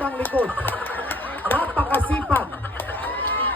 siyang likod. Napakasipag.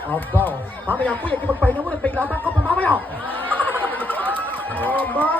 Aba, oh. mamaya kuya, di magpahinga mo, nagpailaban ka pa mamaya. Aba,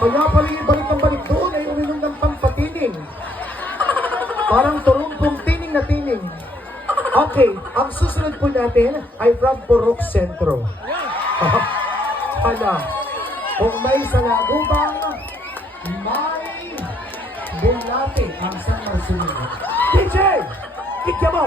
kaya pala yung balik ng balik doon ay uminom ng pampatining. Parang turumpong tining na tining. Okay, ang susunod po natin ay from Borok Centro. Hala, kung may salagubang, may bulate ang San Marcelino. DJ, kikya mo!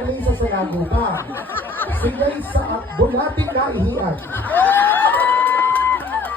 Pinaglisa sa pa. Sila'y sa bulating naihian.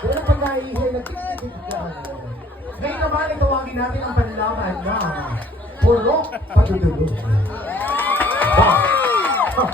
Wala pag naihian, nagtitigit ka. Ngayon naman natin ang panlaban na Purok Padudulo. Ha? Ha?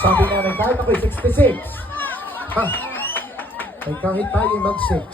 Sabi nga ng kahit ako'y 66. Ha? Ay kahit tayo mag-6.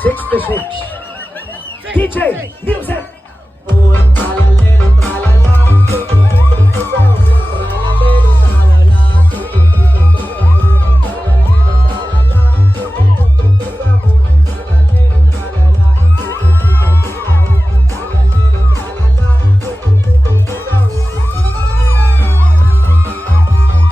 66. DJ, music!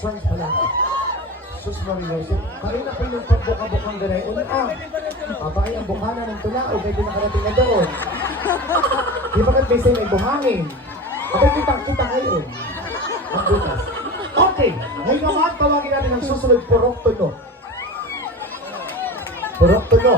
Entrance pala. Sus Maria Jose, kanina po yung pagbuka-bukang ganay. Una ah, babae ang bukana ng tula o medyo nakarating na doon. Di ba say may buhangin? Abay kitang kita ngayon. Ang butas. Okay, ngayon naman tawagin natin ang susunod Tuno.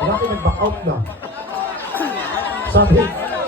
Wala kayo nag-back na. Sabi,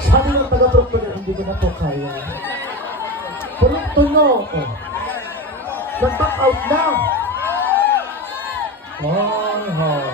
sabi ng taga Tuno, hindi ko na po kaya. Purok Tuno. Oh. Nag-back out na. Oh, oh.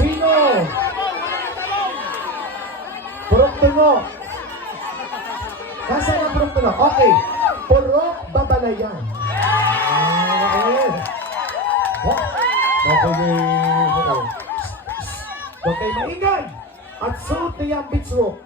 Sino? Purok Tuno. Nasaan ang Purok Tuno? Okay. Purok Babalayan. Okay. Oh, okay. Okay. Huwag kayo maingay at suot niya ang beach walk.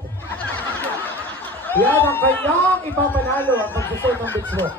Yan ang kanyang ipapanalo ang pagsusuot ng beach walk.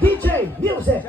DJ Music!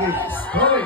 Gates. Sorry.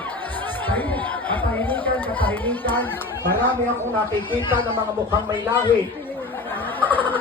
Tahimik. Katahimikan, katahimikan. Marami akong nakikita ng mga mukhang may lahi.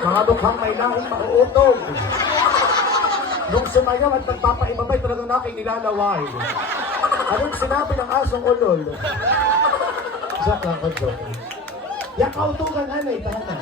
Mga mukhang may lahi, mauutog. Nung sumayaw at nagpapaibabay, talagang na aking nilalaway. Anong sinabi ng asong ulol? Joke lang ko, joke. Yak kautugan, anay, tahanan.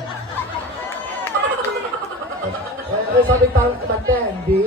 Eh, eh, sabi tayo, hindi.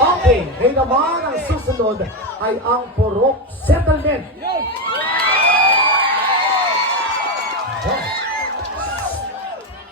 Okay, ngayon naman ang susunod ay ang Purok Settlement. Oh.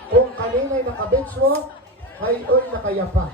Kung kanina'y nakabenswo, ay oy nakayapa.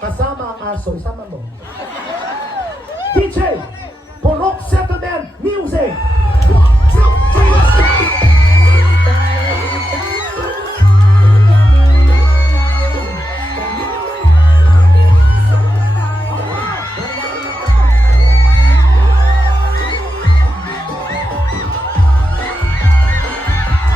Kasama ang aso, isama mo. DJ, Purok Settlement Music!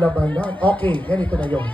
Labanan. Okay, ganito na yun.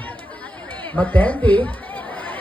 Matindi,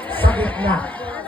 sa gitna,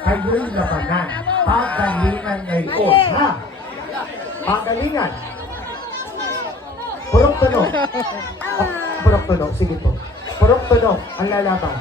kayo'y labanan. Pagalingan ngayon, ha? Pagalingan. Purok tunog. Oh, purok tunog. Sige po. Purok tunog. Ang lalaban.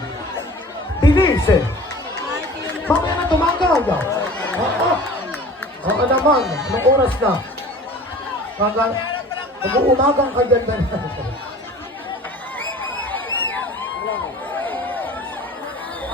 Bilis eh. Mamaya na tumagal. Oo. Oo naman. Anong oras na? Hanggang mag-uumagang kaganda na.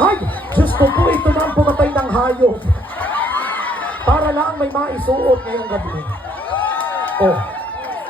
Ay! Diyos ko po, ito na ang pumatay ng hayop. Para lang may maisuot ngayong gabi. Oh,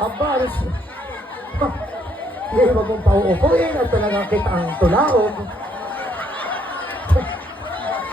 aba, alis. Ha, Hindi mo mong pauupuin at talaga kita ang tulaog.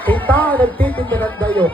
Kita nagtitinda ng dayok.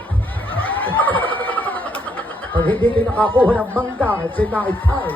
Pag hindi din nakakuha ng mangga at sinaitay.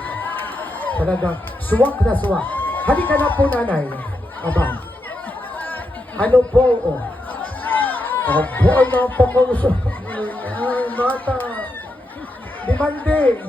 Talaga, suwak na suwak. Halika na po, nanay. Aba. Ano po, oh? Abo, napakausap. Ay, mata. Demanding.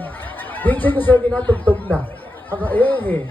Di siya gusto ginatugtog na. Aga, eh.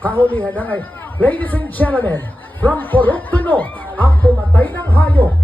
Kahulihan na ngay. Ladies and gentlemen, from Purok Tuno, ang pumatay ng hayop.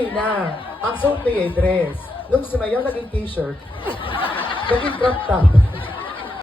Kanina, ang suot niya ay dress. Nung sumayaw, naging t-shirt. Naging crop top.